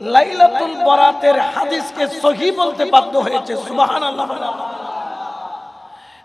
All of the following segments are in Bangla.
লাইলাতুল বরাতের হাদিসকে সহি বলতে বাধ্য হয়েছে সুবাহান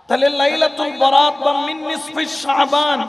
তাহলে লাইলাতুল বরাত বা মিন্নিসফি শাহবান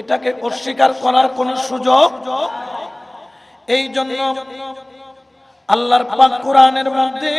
এটাকে অস্বীকার করার কোনো সুযোগ? এই জন্য আল্লাহর পাক কোরআনের মধ্যে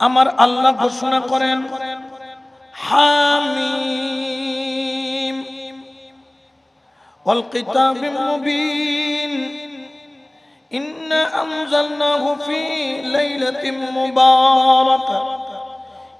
আমার আল্লাহ ঘোষণা করেন, হামিম। ওয়াল কিতাবিল মুবিন। إنا أنزلناه في ليلة مباركة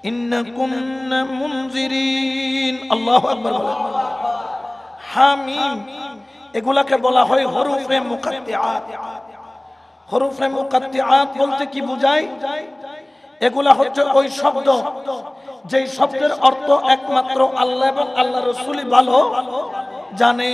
إن كنا منذرين الله أكبر হামিম এগুলাকে বলা হয় হরুফে মুকাত্তিআত হরুফে মুকাত্তিআত বলতে কি বোঝায় এগুলা হচ্ছে ওই শব্দ যেই শব্দের অর্থ একমাত্র আল্লাহ এবং আল্লাহ রসুলই ভালো জানে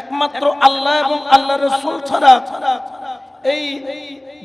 একমাত্র আল্লাহ এবং আল্লাহ রসুল ছাড়া এই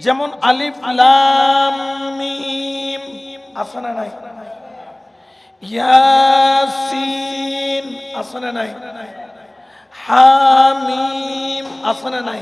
যেমন আলিফ, লাম, মিম আছে না নাই? ইয়াসিন আছে না নাই? হামিম আছে না নাই?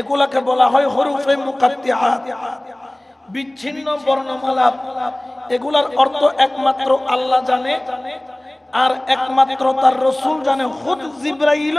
এগুলাকে বলা হয় হরুফে মুকাত্তিআত বিচ্ছিন্ন বর্ণমালা এগুলার অর্থ একমাত্র আল্লাহ জানে। আর একমাত্র তার রসুল জানে খুদ জিব্রাইল।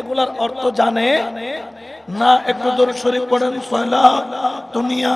এগুলার অর্থ জানে, না, একটু দূর শরীফ পড়েন সয়লা দুনিয়া।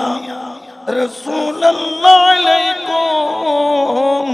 রাসূলুল্লাহ আলাইকুম।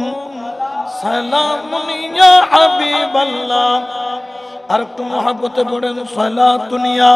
সালামুন ইয়া হাবিবাল্লাহ। আর একটু মহাব্বতে পড়েন সয়লা দুনিয়া।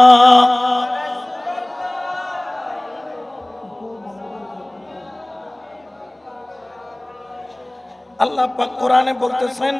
আল্লাহ পাক কোরআনে বলতেছেন,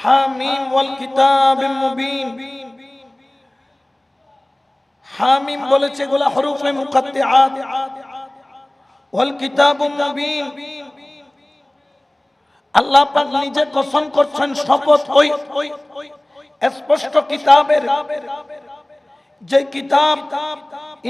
হামিম ওয়াল কিতাবিম মুবিন। হামিম বলেছে এগুলা হরফে মুকাত্তিআত। ওয়াল কিতাবুম মুবিন। আল্লাহ পাক নিজে কসম করছেন, শপথ ওই স্পষ্ট কিতাবের। যে কিতাব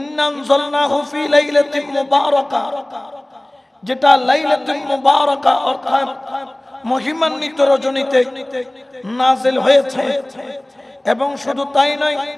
ইন্নানজালনাহু ফি লাইলাতিন মুবারাকা। যেটা লাইলাতুল মুবারাকা অর্থাৎ মহিমান্বিত রজনীতে নাজিল হয়েছে। এবং শুধু তাই নয়,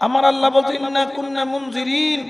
আমার আল্লাহ বলতে ইন্না কুন্না মুনজিরিন।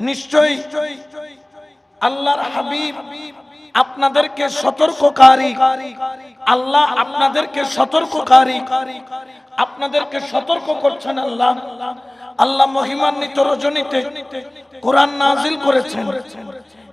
নিশ্চয় আল্লাহর হাবিব আপনাদেরকে সতর্ককারী। আল্লাহ আপনাদেরকে সতর্ককারী। আপনাদেরকে সতর্ক করছেন আল্লাহ। আল্লাহ মহিমান্বিত রজনীতে কোরআন নাজিল করেছেন।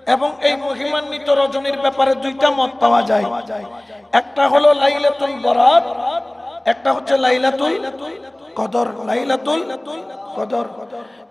এবং এই মহিমান্বিত রজনীর ব্যাপারে দুইটা মত পাওয়া যায়। একটা হলো লাইলাতুল বরাত, একটা হচ্ছে লাইলাতুল কদর। লাইলাতুল কদর।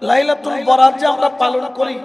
লাইলাতুল বরাত যে আমরা পালন করি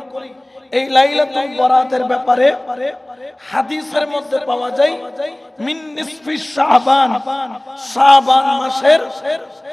এই লাইলাতুল বরাতের ব্যাপারে হাদিসের মধ্যে পাওয়া যায়, মিন নিসফি শাবান শাবান মাসের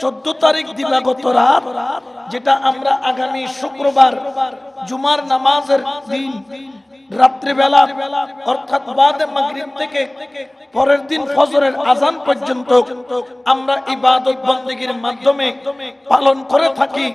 14 তারিখ দিবাগত রাত, যেটা আমরা আগামী শুক্রবার জুমার নামাজের দিন রাত্রিবেলা, অর্থাৎ বাদে মাগরিব থেকে পরের দিন ফজরের আজান পর্যন্ত আমরা ইবাদত বন্দেগীর মাধ্যমে পালন করে থাকি।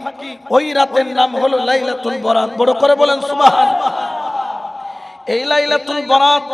ওই রাতের নাম হলো লাইলাতুল বরাত। বড় করে বলেন, সুবহান। এই লাইলাতুল বরাত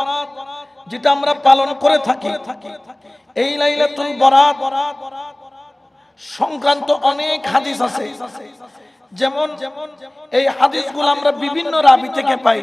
যেটা আমরা পালন করে থাকি, এই লাইলাতুল বরাত সংক্রান্ত অনেক হাদিস আছে। যেমন এই হাদিসগুলো আমরা বিভিন্ন রাবি থেকে পাই,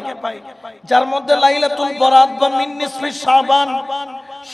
যার মধ্যে লাইলাতুল বরাত বা মিন্নিসফি শাবান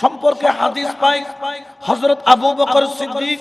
সম্পর্কে হাদিস পাই। হযরত আবু বকর সিদ্দিক,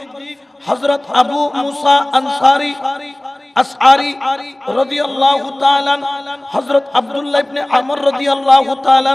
হযরত আবু মুসা আনসারী আসআরি রাদিয়াল্লাহু তাআলা হযরত আব্দুল্লাহ ইবনে আমর রাদিয়াল্লাহু তাআলা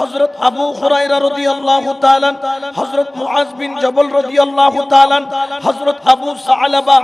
হযরত আবু হুরায়রা রাদিয়াল্লাহু তাআলা হযরত মুআজ বিন জবল রাদিয়াল্লাহু তাআলা হযরত আবু সালাবা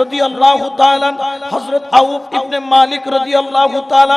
রাদিয়াল্লাহু তাআলা হযরত আউফ ইবনে মালিক রাদিয়াল্লাহু তাআলা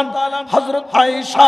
হযরত আয়েশা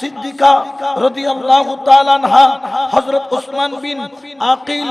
সিদ্দিকা রাদিয়াল্লাহু তাআলা হযরত উসমান বিন আকিল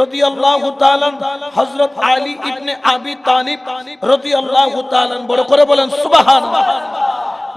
রাদিয়াল্লাহু তাআলা হযরত আলী ইবনে আবি তালিব রাদিয়াল্লাহু তাআলা বড় করে বলেন, সুবহানাল্লাহ।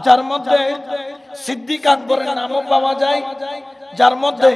যার মধ্যে সিদ্দিক আকবরের নামও পাওয়া যায়, যার মধ্যে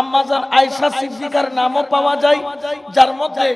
আম্মাজান আয়েশা সিদ্দিকার নামও পাওয়া যায়, যার মধ্যে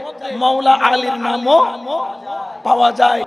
মাওলা আলীর নামও পাওয়া যায়।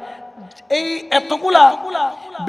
এই এতগুলা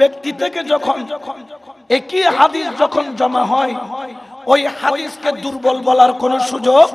ব্যক্তি থেকে যখন একই হাদিস যখন জমা হয়, ওই হাদিসকে দুর্বল বলার কোনো সুযোগ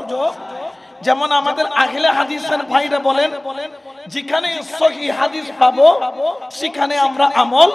যেমন আমাদের আখিলে হাদিসের ভাইরা বলেন যেখানে সহি হাদিস পাবো সেখানে আমরা আমল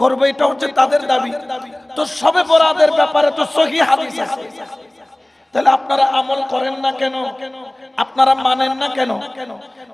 করবো এটা হচ্ছে তাদের দাবি তো সবে বরাদের ব্যাপারে তো সহি হাদিস আছে তাহলে আপনারা আমল করেন না কেন আপনারা মানেন না কেন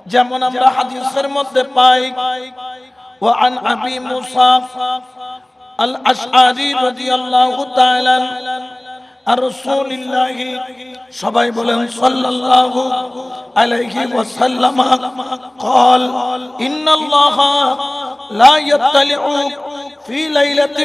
যেমন আমরা হাদিসের মধ্যে পাই وعن أبي موسى الأشعري رضي الله تعالى عن رسول الله সবাই বলেন সাল্লাল্লাহু আলাইহি ওয়াসাল্লাম قال إن الله لا يطلع في ليلة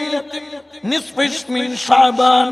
نصف من شعبان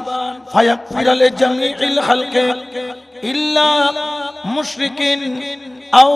فيغفر لجميع الخلق إلا مشركين أو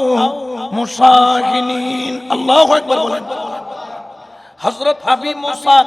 مشاهنين الله أكبر বলেন হযরত আবি মুসা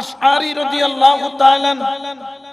আশআরি রাদিয়াল্লাহু তাআলা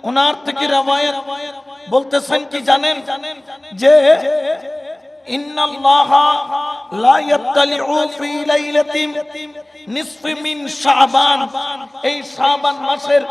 ওনার থেকে রওয়ায়াত বলতেছেন কি জানেন? যে ইন্নাল্লাহা লা ইয়াত্তালিউ ফি লাইলাতিন নিসফি মিন শাবান। এই শাবান মাসের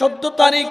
14 তারিখ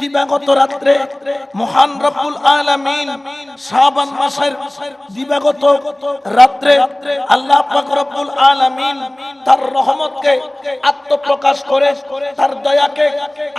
দিবাগত রাত্রে মহান রব্বুল আলামিন শাবান মাসের দিবাগত রাত্রে আল্লাহ পাক রব্বুল আলামিন তার রহমতকে আত্মপ্রকাশ করে, তার দয়াকে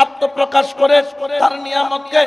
আত্মপ্রকাশ করে, তার নিয়ামতকে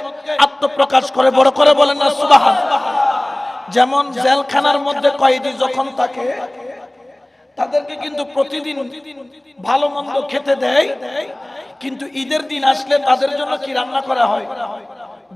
আত্মপ্রকাশ করে। বড় করে বলেন না, সুবহান। যেমন জেলখানার মধ্যে কয়েদি যখন থাকে, তাদেরকে কিন্তু প্রতিদিন ভালো মন্দ খেতে দেয়, কিন্তু ঈদের দিন আসলে তাদের জন্য কি রান্না করা হয়?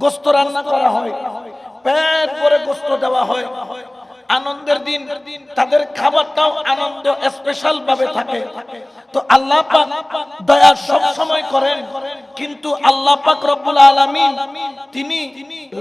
গোস্ত রান্না করা হয়। পেট করে গোস্ত দেওয়া হয়। আনন্দের দিন, তাদের খাবারটাও আনন্দ স্পেশাল ভাবে থাকে। তো আল্লাহ দয়া সব সময় করেন, কিন্তু আল্লাহ পাক রব্বুল আলামিন, তিনি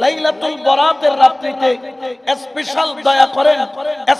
লাইলাতুল বরাতের রাত্রিতে স্পেশাল দয়া করেন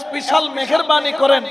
স্পেশাল মেহেরবানি করেন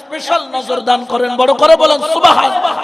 স্পেশাল নজর দান করেন। বড় করে বলেন সুবহানাল্লাহ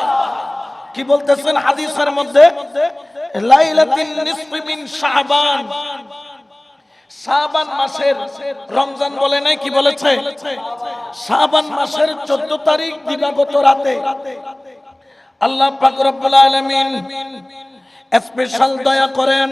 কি বলতেছেন হাদিসের মধ্যে? লাইলাতিন নিসফি মিন শাবান। শাবান মাসের রমজান বলে নাই, কি বলেছে? শাবান মাসের 14 তারিখ দিবাগত রাতে আল্লাহ পাক রব্বুল আলামিন স্পেশাল দয়া করেন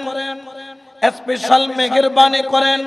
স্পেশাল মেহেরবানি করেন।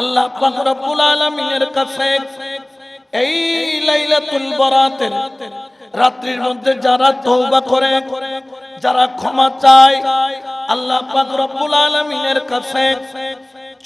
আল্লাহ পাক রব্বুল আলামিনের কাছে এই লাইলাতুল বরাতের রাত্রির মধ্যে যারা তওবা করে, যারা ক্ষমা চায়, আল্লাহ পাক আলামিনের কাছে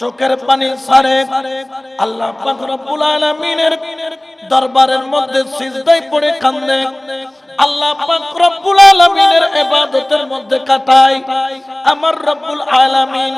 চোখের পানি সারে। আল্লাহ পাক রব্বুল আলামিনের দরবারের মধ্যে সিজদায় পড়ে কান্দে। আল্লাহ রব্বুল আলামিনের ইবাদতের মধ্যে কাটাই আমার রব্বুল আলামিন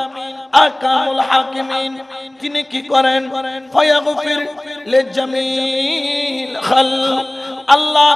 আকামুল হাকিমিন, তিনি কি করেন? ফয়াগফির লিজামিল খাল। আল্লাহ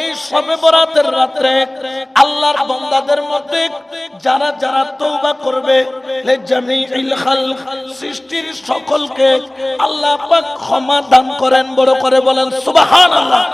এই সবে বরাতের রাত্রে আল্লাহর বান্দাদের মধ্যে যারা যারা তওবা করবে লিজামিল খালক সৃষ্টির সকলকে আল্লাহ পাক ক্ষমা দান করেন, বড় করে বলেন, সুবহানাল্লাহ।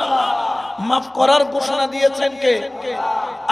মাফ করার ঘোষণা দিয়েছেন কে?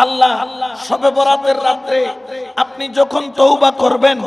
আল্লাহ, সবে বরাতের রাত্রে আপনি যখন তৌবা করবেন,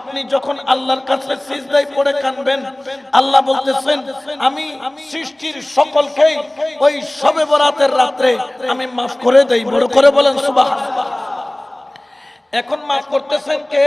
আপনি যখন আল্লাহর কাছে সিজদায় পড়ে কানবেন, আল্লাহ বলতেছেন, আমি সৃষ্টির সকলকেই ওই সবে বরাতের রাত্রে আমি মাফ করে দেই। বড় করে বলেন, সুবহানাল্লাহ। এখন মাফ করতেছেন কে?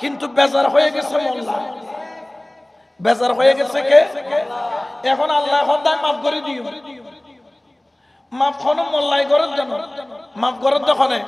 কিন্তু বেজার হয়ে গেছে মোল্লা বেজার হয়ে গেছে কে? এখন আল্লাহ সদায় মাফ করে দিও। মাফ কোনো মোল্লাই করার জন্য। মাফ করার দোকানে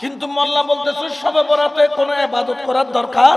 কিন্তু মোল্লা বলতেছে, সবে বরাতে কোনো এবাদত করার দরকার?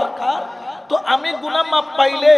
তো আমি গুনাহ মাফ পাইলে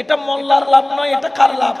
এটা মোল্লার লাভ নয়, এটা কার লাভ?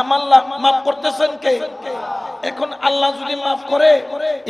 আমার লাভ মাফ করতেছেন কে? এখন আল্লাহ যদি মাফ করে,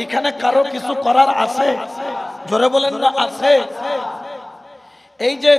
এখানে কারও কিছু করার আছে? জোরে বলেন না, আছে। এই যে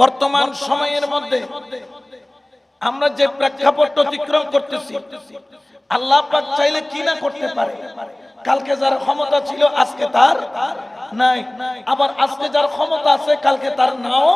বর্তমান সময়ের মধ্যে আমরা যে প্রেক্ষাপট অতিক্রম করতেছি, আল্লাহ পাক চাইলে কি না করতে পারে? কালকে যার ক্ষমতা ছিল, আজকে তার নাই। আবার আজকে যার ক্ষমতা আছে, কালকে তার নাও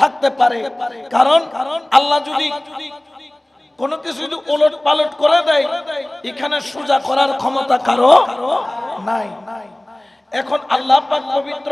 থাকতে পারে। কারণ আল্লাহ যদি কোনো কিছু যদি ওলট পালট করে দেয়, এখানে সোজা করার ক্ষমতা কারও নাই। এখন আল্লাহ পাক পবিত্র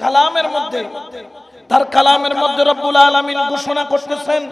কালামের মধ্যে তার কালামের মধ্যে রব্বুল আলামিন ঘোষণা করতেছেন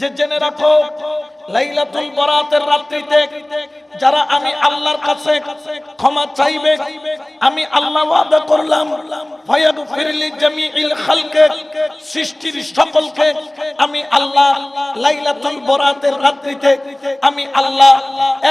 যে জেনে রাখো, লাইলাতুল বরাতের রাত্রিতে যারা আমি আল্লাহর কাছে ক্ষমা চাইবে, আমি আল্লাহ ওয়াদা করলাম ফায়াগফিরলি জামিইল খালকে, সৃষ্টির সকলকে আমি আল্লাহ লাইলাতুল বরাতের রাত্রিতে আমি আল্লাহ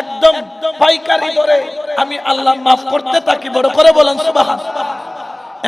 একদম পাইকারি দরে আমি আল্লাহ মাফ করতে থাকি। বড় করে বলেন সুবহানাল্লাহ।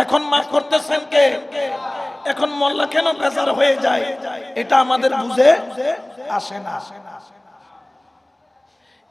এখন মাফ করতেছেন কে? এখন মোল্লা কেন বেজার হয়ে যায়? এটা আমাদের বুঝে আসে না।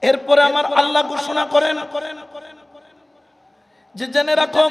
এরপরে আমার আল্লাহ ঘোষণা করেন যে জেনে রাখো,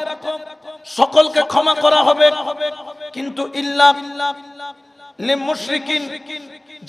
সকলকে ক্ষমা করা হবে, কিন্তু ইল্লা মুশরিকিন,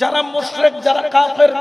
যারা মুশরিক, যারা কাফের,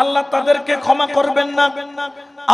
আল্লাহ তাদেরকে ক্ষমা করবেন না।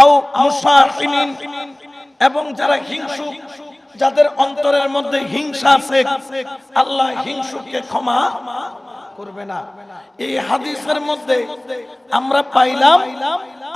আও মুসাফিনিন এবং যারা হিংসুক যাদের অন্তরের মধ্যে হিংসা আছে, আল্লাহ হিংসুককে ক্ষমা করবে না। এই হাদিসের মধ্যে আমরা পাইলাম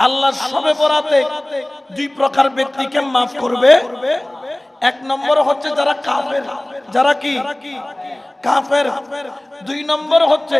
আল্লাহ সবে বরাতে দুই প্রকার ব্যক্তিকে মাফ করবে। এক নম্বর হচ্ছে যারা কাফের, যারা কি? কাফের। দুই নম্বর হচ্ছে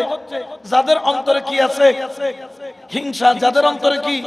যাদের অন্তরে কি আছে? হিংসা। যাদের অন্তরে কি?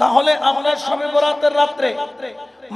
তাহলে আমরা সবে বরাতের রাত্রে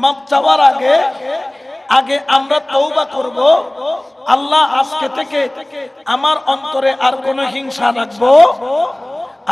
মাপ চাওয়ার আগে আগে আমরা তৌবা করব। আল্লাহ আজকে থেকে আমার অন্তরে আর কোনো হিংসা রাখব।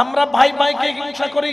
আমরা ভাই ভাইকে হিংসা করি,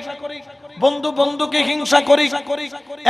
বন্ধু বন্ধুকে হিংসা করি।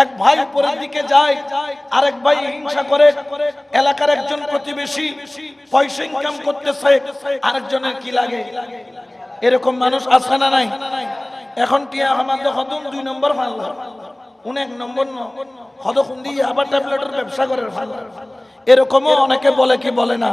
এক ভাই উপরের দিকে যায়, আরেক ভাই হিংসা করে। এলাকার একজন প্রতিবেশী পয়সা ইনকাম করতেছে, আরেকজনের কি লাগে? এরকম মানুষ আছে না নাই? এখন টিয়া আমাদের হদম দুই নম্বর ফাল্লা উনি এক নম্বর ন। হদ খুন্দি আবার ট্যাবলেটের ব্যবসা করে এরকমও অনেকে বলে কি বলে না।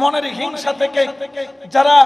মনের হিংসা থেকে যারা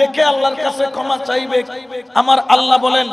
রেখে আল্লাহর কাছে ক্ষমা চাইবে, আমার আল্লাহ বলেন,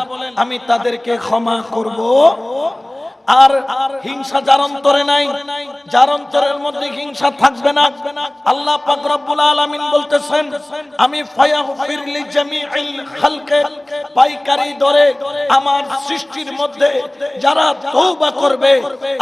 আমি তাদেরকে ক্ষমা করব। আর হিংসা যার অন্তরে নাই, যার অন্তরের মধ্যে হিংসা থাকবে না। আল্লাহ পাক রব্বুল আলামিন বলতেছেন, আমি ফায়াগফির লি জামিইল খালকে পাইকারি দরে আমার সৃষ্টির মধ্যে যারা তওবা করবে,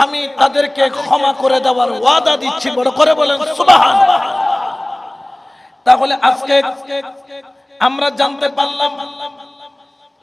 আমি তাদেরকে ক্ষমা করে দেওয়ার ওয়াদা দিচ্ছি। বড় করে বলেন সুবহানাল্লাহ তাহলে আজকে আমরা জানতে পারলাম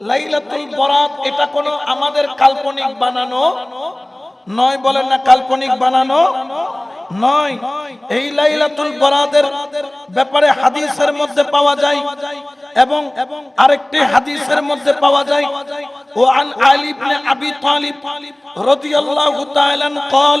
লাইলাতুল বরাত এটা কোন আমাদের কাল্পনিক বানানো? নয় বলেন না কাল্পনিক বানানো? নয় এই লাইলাতুল বরাতের ব্যাপারে হাদিসের মধ্যে পাওয়া যায় এবং আরেকটি হাদিসের মধ্যে পাওয়া যায় ও আন আলী ইবনে আবি তালিব রাদিয়াল্লাহু তাআলা قال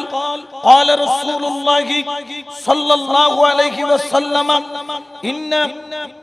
قال رسول الله صلى الله عليه وسلم ان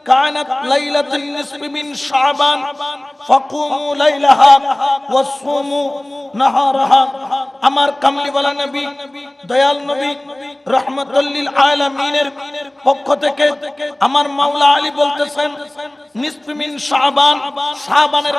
كانت ليله النصف من شعبان فقوموا ليلها وصوموا نهارها আমার কামলিওয়ালা নবী দয়াল নবী রহমতুল্লিল আলামিনের পক্ষ থেকে আমার মাওলা আলী বলতেছেন, নিসফিমিন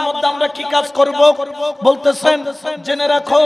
মধ্যে আমরা কি কাজ করব? বলতেছেন, জেনে রাখো,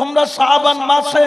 তোমরা মাসে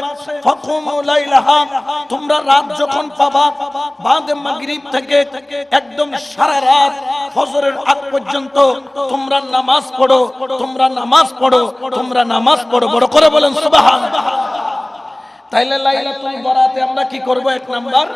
তোমরা রাত যখন পাবা মাগরিব থেকে একদম সারা রাত ফজরের আগ পর্যন্ত তোমরা নামাজ পড়ো, তোমরা নামাজ পড়ো, তোমরা নামাজ পড়ো। বড় করে বলেন, সুবহানাল্লাহ। তাইলে লাইলাতুল বরাতে আমরা কি করব এক নাম্বার?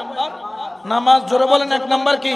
নামাজ জোরে বলেন এক নাম্বার কি?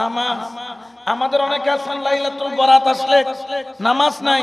নামাজ। আমাদের অনেকে আছেন লাইলাতুল বরাত আসলে নামাজ নাই,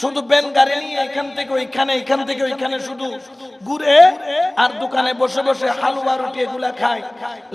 শুধু বেন গাড়ি নিয়ে এখান থেকে ওইখানে, এখান থেকে ওইখানে শুধু ঘুরে আর দোকানে বসে বসে হালুয়া রুটি এগুলা খায়।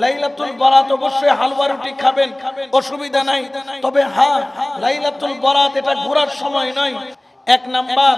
লাইলাতুল বরাত অবশ্যই হালুয়া রুটি খাবেন, অসুবিধা নাই। তবে হ্যাঁ লাইলাতুল বরাত এটা ঘোরার সময় নয়। এক নাম্বার,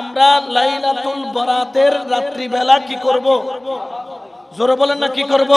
আমরা লাইলাতুল বরাতের রাত্রিবেলা কি করব? জোরে বলেন না কি করব?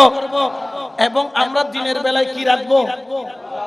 এবং আমরা দিনের বেলায় কি রাখব?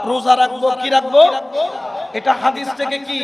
রোজা রাখব, কি রাখব? এটা হাদিস থেকে কি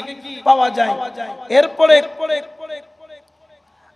পাওয়া যায়? এরপরে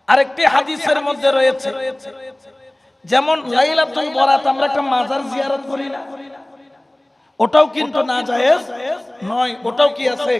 আরেকটি হাদিসের মধ্যে রয়েছে, যেমন লাইলাতুল বরাত আমরা একটা মাজার জিয়ারত করি না। ওটাও কিন্তু না জায়েজ নয় ওটাও কি আছে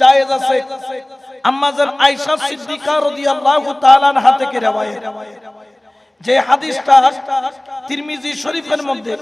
জায়েজ আছে আম্মাজান আয়েশা সিদ্দিকা রাদিয়াল্লাহু তাআলা আনহা থেকে রওয়ায়াত যে হাদিসটা তিরমিজি শরীফের মধ্যে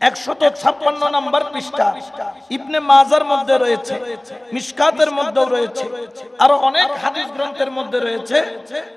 156 নম্বর পৃষ্ঠা ইবনে মাজার মধ্যে রয়েছে মিশকাতের মধ্যেও রয়েছে আরো অনেক হাদিস গ্রন্থের মধ্যে রয়েছে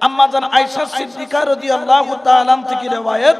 আম্মাজান আয়েশা সিদ্দিকা রাদিয়াল্লাহু তাআলা থেকে রওয়ায়াত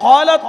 قالت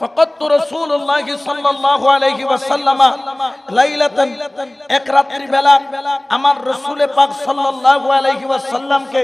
فقدت رسول الله صلى الله عليه وسلم ليلة এক রাত্রি বেলা আমার রসুল পাক সাল্লাল্লাহু আলাইহি ওয়াসাল্লামকে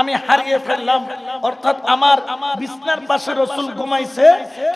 আমি হারিয়ে ফেললাম অর্থাৎ আমার বিছনার পাশে রসুল ঘুমাইছে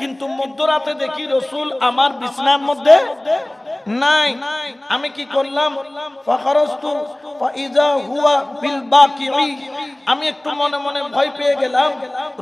কিন্তু মধ্যরাতে দেখি রসুল আমার বিছনার মধ্যে নাই আমি কি করলাম ফাখারাস্তু ফাইজা হুয়া বিল বাকিঈ আমি একটু মনে মনে ভয় পেয়ে গেলাম।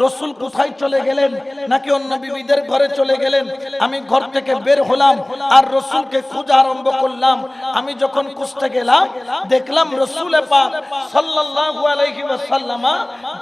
রসুল কোথায় চলে গেলেন? নাকি অন্য বিবিদের ঘরে চলে গেলেন? আমি ঘর থেকে বের হলাম আর রসুলকে খোঁজা আরম্ভ করলাম। আমি যখন খুঁজতে গেলাম, দেখলাম রসুল পাক সাল্লাল্লাহু আলাইহি ওয়াসাল্লামা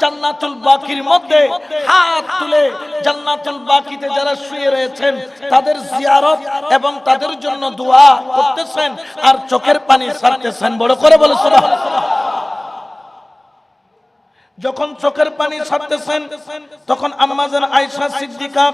জান্নাতুল বাকির মধ্যে হাত তুলে জান্নাতুল বাকিতে যারা শুয়ে রয়েছেন, তাদের জিয়ারত এবং তাদের জন্য দোয়া করতেছেন আর চোখের পানি ছাড়তেছেন। বড় করে বলে সুবহানাল্লাহ। যখন চোখের পানি ছাড়তেছেন তখন আম্মাজান আয়সা সিদ্দিকা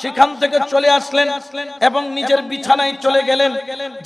সেখান থেকে চলে আসলেন এবং নিজের বিছানায় চলে গেলেন।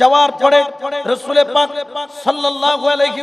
যাওয়ার পরে রাসূল পাক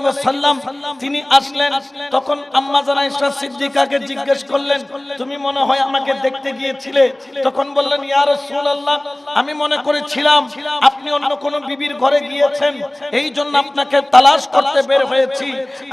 ওয়াসাল্লাম তিনি আসলেন। তখন আম্মা জান আয়েশা সিদ্দিকাকে জিজ্ঞেস করলেন, তুমি মনে হয় আমাকে দেখতে গিয়েছিলে? তখন বললেন, ইয়া রাসূলুল্লাহ, আমি মনে করেছিলাম আপনি অন্য কোন বিবির ঘরে গিয়েছেন। এই জন্য আপনাকে তালাশ করতে বের হয়েছি।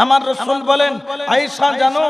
আমার রসুল বলেন, আয়েশা, জানো,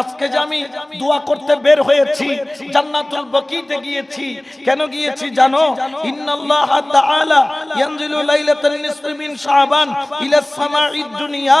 আজকে যে আমি দোয়া করতে বের হয়েছি জান্নাতুল বাকিতে গিয়েছি। কেন গিয়েছি জানো? ইন্নাল্লাহ তাআলা ইয়ানজিলু লাইলাতান নিসফি মিন শাবান ইলা সামাঈদ দুনিয়া।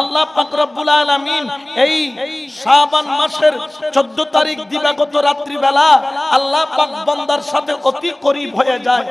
আল্লাহ পাক রব্বুল আলামিন এই শাবান মাসের 14 তারিখ দিবাগত রাত্রি বেলা আল্লাহ পাক বান্দার সাথে অতি করিব হয়ে যায়।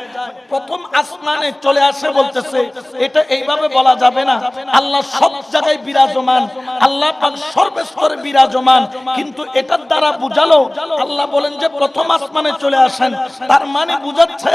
প্রথম আসমানে চলে আসে বলতেছে, এটা এইভাবে বলা যাবে না। আল্লাহ সব জায়গায় বিরাজমান, আল্লাহ পাক সর্বস্তরে বিরাজমান। কিন্তু এটার দ্বারা বুঝালো আল্লাহ বলেন যে প্রথম আসমানে চলে আসেন। তার মানে বুঝাচ্ছে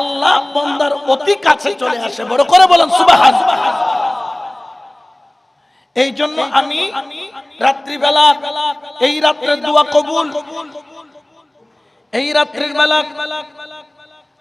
আল্লাহ বন্দার অতি কাছে চলে আসে। বড় করে বলেন, সুবাহান। এই জন্য আমি রাত্রিবেলা, এই রাত্রের দোয়া কবুল। এই রাত্রির বেলা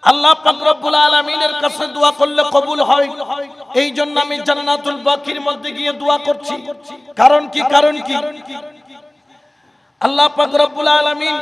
আল্লাহ পাক রব্বুল আলামিনের কাছে দোয়া করলে কবুল হয়। এই জন্য আমি জান্নাতুল বাকির মধ্যে গিয়ে দোয়া করছি। কারণ কি কারণ কি? আল্লাহ পাক রব্বুল আলামিন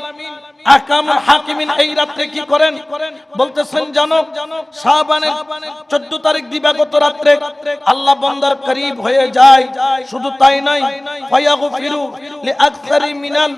বলতেছেন, জানো, শাবানের 14 তারিখ দিবাগত রাতে আল্লাহ বান্দার করিব যায়। শুধু তাই নয়, ফায়াগফিরু লিআকসারি মিনাল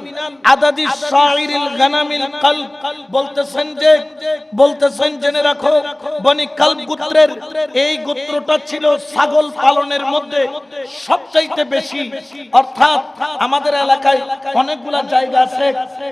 আদাদি শাইরিল গানামিল কলব। বলতেছেন যে, বলতেছেন, জেনে রাখো, বনি কলব গোত্রের এই গোত্রটা ছিল ছাগল পালনের মধ্যে সবচাইতে বেশি। অর্থাৎ আমাদের এলাকায় অনেকগুলা জায়গা আছে।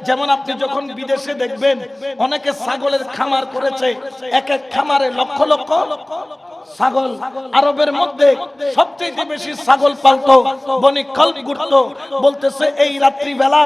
যেমন আপনি যখন বিদেশে দেখবেন, অনেকে ছাগলের খামার করেছে। এক এক খামারে লক্ষ লক্ষ ছাগল। আরবের মধ্যে সবচেয়ে বেশি ছাগল পালতো, বনি কল্প গুরত বলতেছে, এই রাত্রি বেলা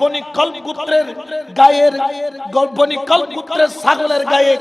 বনি কল্প গুত্রের গায়ের বনি কল্প গুত্রের ছাগলের গায়ে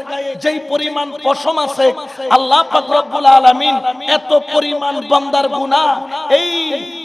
যেই পরিমাণ পশম আছে, আল্লাহ পাক রব্বুল আলামিন এত পরিমাণ বান্দার গুনাহ, এই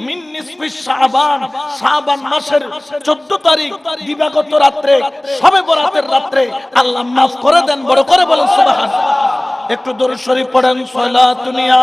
মিন নিসফি শাবান শাবান মাসের 14 তারিখ দিবাগত রাত্রে, সবে বরাতের রাত্রে আল্লাহ মাফ করে দেন, বড় করে বলেন সুবহানাল্লাহ একটু দরুদ শরীফ পড়েন, সালাতুনিয়া।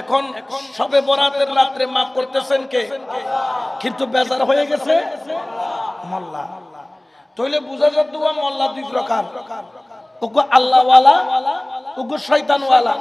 এখন সবে বরাতের রাত্রে মাফ করতেছেন কে? কিন্তু বেজার হয়ে গেছে? মোল্লা। তইলে বুঝা যাত মোল্লা দুই প্রকার। ওগো আল্লাহওয়ালা ওগো শয়তানওয়ালা,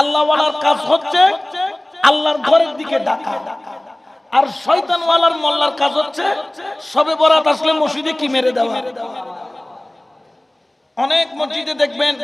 আল্লাহওয়ালার কাজ হচ্ছে আল্লাহর ঘরের দিকে ডাকা। আর শয়তানওয়ালার মোল্লার কাজ হচ্ছে সবে বরাত আসলে মসজিদে কি মেরে দেওয়া। অনেক মসজিদে দেখবেন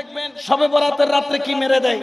সবে বরাতের রাত্রে কি মেরে দেয়?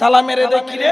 তালা মেরে দেয় কিরে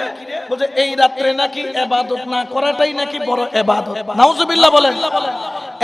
বলছে, এই রাত্রে নাকি এবাদত না করাটাই নাকি বড় এবাদত। নাউজুবিল্লাহ বলেন,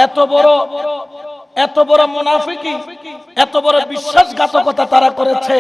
এত বড় এত বড় মুনাফিকি, এত বড় বিশ্বাসঘাতকতা তারা করেছে।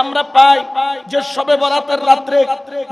আমরা পাই যে সবে বরাতের রাত্রে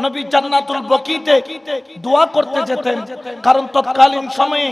নবী জান্নাতুল বকিতে দোয়া করতে যেতেন। কারণ তৎকালীন সময়ে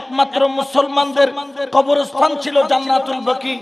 একমাত্র মুসলমানদের কবরস্থান ছিল জান্নাতুল বকি।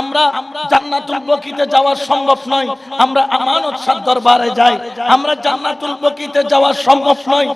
আমরা জান্নাতুল বকিতে যাওয়া সম্ভব নয়, আমরা আমানত সাদ দরবারে যাই। আমরা জান্নাতুল বকিতে যাওয়া সম্ভব নয়,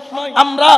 আমরা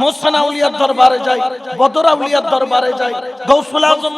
মোহসেন আউলিয়ার দরবারে যাই, বদর আউলিয়ার দরবারে যাই, গৌসুল আজম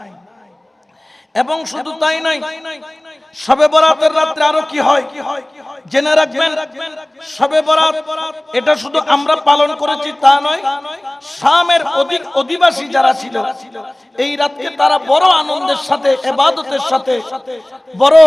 এবং শুধু তাই নাই সবে বরাতের রাত্রে আরও কি হয়? জেনে রাখবেন সবে বরাত, এটা শুধু আমরা পালন করেছি তা নয়, শামের অধিক অধিবাসী যারা ছিল, এই রাতকে তারা বড় আনন্দের সাথে, এবাদতের সাথে, বড়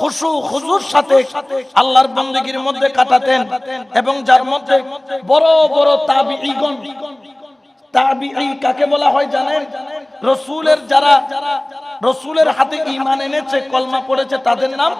খুশু খুজুর সাথে আল্লাহর বন্দগির মধ্যে কাটাতেন এবং যার মধ্যে বড় বড় তাবিঈগণ কাকে বলা হয় জানেন? রসুলের যারা রসুলের হাতে ইমান এনেছে, কলমা পড়েছে, তাদের নাম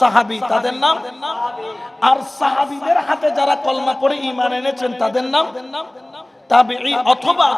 সাহাবি, তাদের নাম আর সাহাবিদের হাতে যারা কলমা পড়ে ঈমান এনেছেন, তাদের নাম অথবা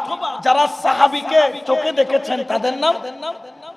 যারা সাহাবীকে চোখে দেখেছেন, তাদের নাম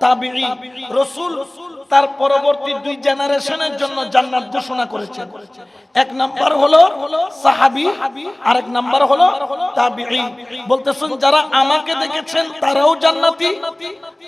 তাবিঈ, রসুল তার পরবর্তী দুই জেনারেশনের জন্য জান্নাত ঘোষণা করেছেন। এক নাম্বার হলো সাহাবী, আরেক নাম্বার হলো তাবিঈ। বলতেছেন, যারা আমাকে দেখেছেন তারাও জান্নাতি,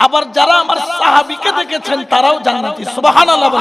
আবার যারা আমার সাহাবীকে দেখেছেন তারাও জান্নাতি। সুবহানাল্লাহ।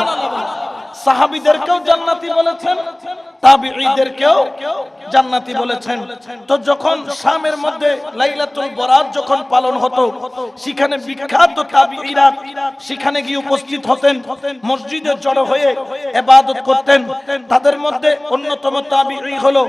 সাহাবীদেরকেও জান্নাতি বলেছেন তাবিঈদেরকেও জান্নাতি বলেছেন। তো যখন শামের মধ্যে লাইলাতুল বরাত যখন পালন হতো সেখানে বিখ্যাত তাবিঈরা সেখানে গিয়ে উপস্থিত হতেন মসজিদে জড়ো হয়ে ইবাদত করতেন। তাদের মধ্যে অন্যতম তাবিঈ হলো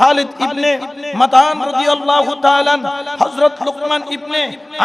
খালিদ ইবনে মাদান রাদিয়াল্লাহু তাআলা হযরত লুকমান ইবনে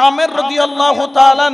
আমির রাদিয়াল্লাহু তাআলা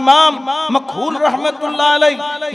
ইমাম মখহুল রাহমাতুল্লাহ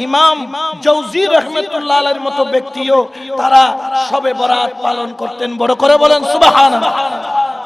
ইমাম জৌজি রাহমাতুল্লাহ আলাইহির মতো ব্যক্তিও তারা সবে বরাত পালন করতেন। বড় করে বলেন, সুবহানাল্লাহ।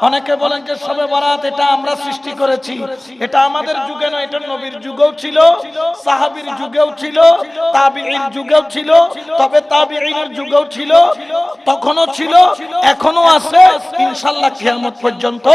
অনেকে বলেন যে সবে বরাত এটা আমরা সৃষ্টি করেছি। এটা আমাদের যুগে নয়, এটা নবীর যুগেও ছিল, সাহাবীর যুগেও ছিল, তাবিঈর যুগেও ছিল, তবে তাবিঈর যুগেও ছিল, তখনও ছিল এখনও আছে। ইনশাআল্লাহ কিয়ামত পর্যন্ত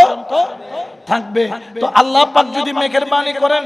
থাকবে। তো আল্লাহ পাক যদি মেহেরবানি করেন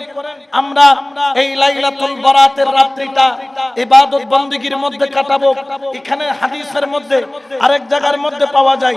আমরা এই লাইলাতুল বরাতের রাত্রিটা ইবাদত বندگیর মধ্যে কাটাবো। এখানে হাদিসের মধ্যে আরেক জায়গার মধ্যে পাওয়া যায়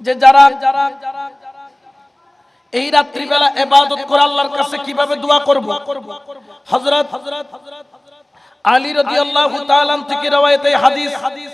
যে যারা এই রাত্রি বেলা ইবাদত করে আল্লাহর কাছে কীভাবে দোয়া করব? হযরত আলী রাদিয়াল্লাহু তাআলা থেকে রওয়ায়েত এই হাদিস। হাদিস।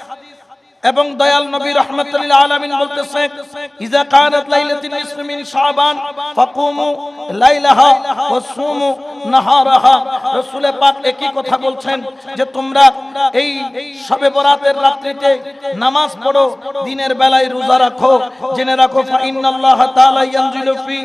এবং দয়াল নবী রহমতুল্লাহ আলামিন বলতেছে ইজা কানাত লাইলাতুন নিসফি মিন শাবান, ফাকুমু লাইলাহা ওয়া সুমু নাহারাহা। রাসূল পাক একই কথা বলছেন যে, তোমরা এই শবে বরাতের রাত্রিতে নামাজ পড়ো, দিনের বেলায় রোজা রাখো। জেনে রাখো, ফা ইন্নাল্লাহ তাআলা ইয়ানজিলু ফি,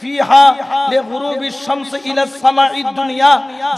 ফিহা লিগুরুবিশ শামস ইলা সামাঈদ দুনিয়া।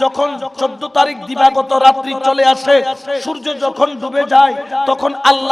যখন 14 তারিখ দিবাগত রাত্রি চলে আসে, সূর্য যখন ডুবে যায়, তখন আল্লাহ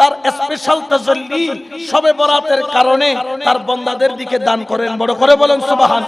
তার স্পেশাল তাজল্লি সবে বরাতের কারণে তার বন্দাদের দিকে দান করেন। বড় করে বলেন, সুবহান।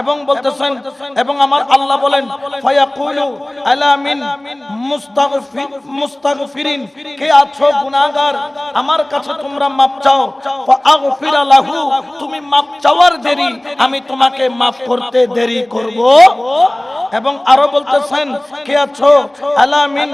এবং বলতেছেন, এবং আমার আল্লাহ বলেন, ফায়াকুলু আলা মিন মুস্তাগফির মুস্তাগফিরিন। কে আছো গুনাহগার? আমার কাছে তোমরা মাপ চাও। ফাআগফির লাহু, তুমি মাপ চাওয়ার দেরি, আমি তোমাকে মাফ করতে দেরি করব। এবং আরও বলতেছেন, কে আছো? আলামিন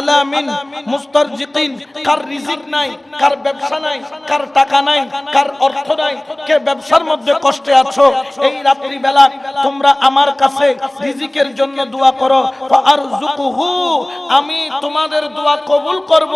আলামিন মুস্তারজিকিন। কার রিজিক নাই, কার ব্যবসা নাই, কার টাকা নাই, কার অর্থ নাই, কে ব্যবসার মধ্যে কষ্টে আছো? এই রাত্রি বেলা তোমরা আমার কাছে রিজিকের জন্য দোয়া করো। আর আমি তোমাদের দোয়া কবুল করব।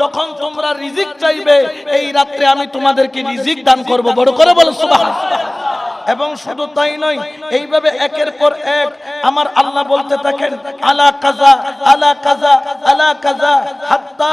যখন তোমরা রিজিক চাইবে, এই রাত্রে আমি তোমাদেরকে রিজিক দান করব। বড় করে বলো, সুবহানাল্লাহ। এবং শুধু তাই নয়, এইভাবে একের পর এক আমার আল্লাহ বলতে থাকেন, আলা কাজা আলা কাজা আলা কাজা, হাত্তা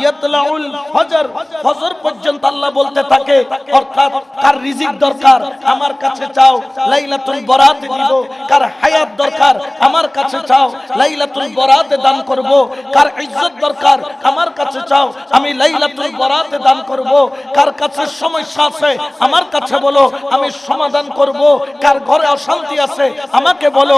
ইয়াতলাউল ফজর। ফজর পর্যন্ত আল্লাহ বলতে থাকে, অর্থাৎ কার রিজিক দরকার, আমার কাছে চাও, লাইলাতুল বরাত দিব। কার হায়াত দরকার, আমার কাছে চাও, লাইলাতুল বরাত দান করব। কার ইজ্জত দরকার, আমার কাছে চাও, আমি লাইলাতুল বরাত দান করব। কার কাছে সমস্যা আছে, আমার কাছে বলো, আমি সমাধান করব? কার ঘরে অশান্তি আছে? আমাকে বলো,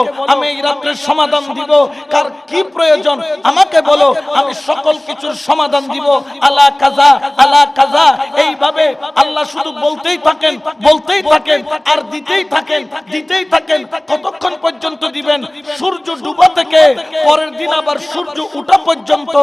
আমি এই রাত্রের সমাধান দিব। কার কি প্রয়োজন? আমাকে বলো, আমি সকল কিছুর সমাধান দিব। আলা কাজা আলা কাজা। এইভাবে আল্লাহ শুধু বলতেই থাকেন বলতেই থাকেন, আর দিতেই থাকেন দিতেই থাকেন। কতক্ষণ পর্যন্ত দিবেন? সূর্য ডুবা থেকে, পরের দিন আবার সূর্য উঠা পর্যন্ত।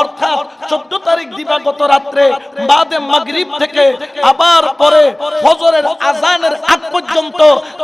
অর্থাৎ চোদ্দ তারিখ দিবাগত রাত্রে, বাদে মাগরিব থেকে আবার পরে ফজরের আজানের আগ পর্যন্ত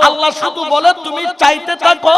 আল্লাহ শুধু বলে, তুমি চাইতে থাকো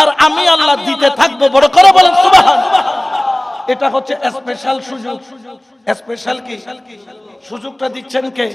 আর আমি আল্লাহ দিতে থাকব। বড় করে বলেন এটা হচ্ছে স্পেশাল সুযোগ। স্পেশাল কি? সুযোগটা দিচ্ছেন কে?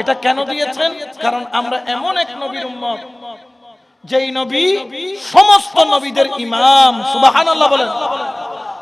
এটা কেন দিয়েছেন? কারণ আমরা এমন এক নবীর উম্মত, যেই নবী সমস্ত নবীদের ইমাম। সুবহানাল্লাহ বলেন।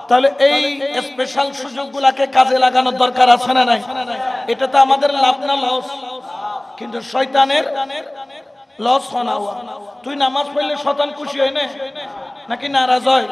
তাহলে এই স্পেশাল সুযোগগুলাকে কাজে লাগানোর দরকার আছে না নাই? এটা তো আমাদের লাভ না লস। কিন্তু শয়তানের লস হওয়া তুই নামাজ পড়লে শতান খুশি হয় না? নাকি নারাজ হয়?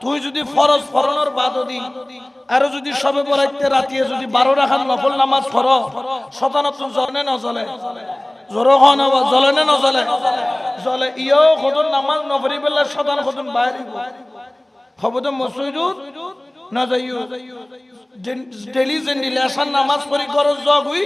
তুই যদি ফরজ ফরনের বাদ দি আরও যদি সবে বরাইতে রাতিয়ে যদি বারো রাখার নফল নামাজ ফর শতানত জলে ন জলে? জোর হন জলে নে নজলে জলে ইয়ো কদন নামাজ নফরি বেলা শতান কদন বাইরে খবর মসজিদুত? না যাইও। ডেলি জেন্ডি লেসান নামাজ পড়ি, গরজ জ গুই,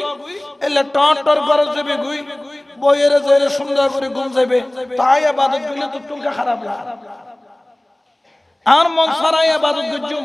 এলে টর গরজ যাবে গুই, বইয়ের জয়ের সুন্দর করে ঘুম যাবে তাই তো টুকা খারাপ আর মন সারাই আবাদত গজ্জুম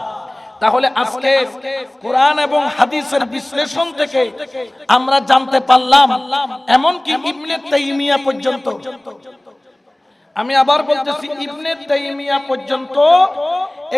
তাহলে আজকে কোরআন এবং হাদিসের বিশ্লেষণ থেকে আমরা জানতে পারলাম এমন কি ইবনে তাইমিয়া পর্যন্ত। আমি আবার বলতেছি, ইবনে তাইমিয়া পর্যন্ত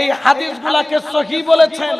এই হাদিসগুলাকে সহি বলেছেন।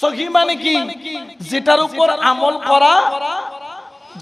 সহি মানে কি? যেটার উপর আমল করা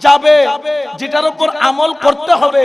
যাবে, যেটার উপর আমল করতে হবে।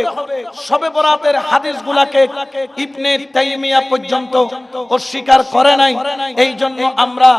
সবে বরাতের হাদিসগুলাকে ইবনে তাইমিয়া পর্যন্ত অস্বীকার করে নাই। এই জন্য আমরা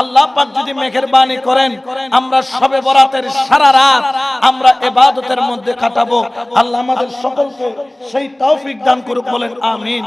আল্লাহ পাক যদি মেহেরবানি করেন, আমরা সবে বরাতের সারা রাত আমরা ইবাদতের মধ্যে কাটাবো। আল্লাহ আমাদের সকলকে সেই তৌফিক দান করুক বলেন, আমিন।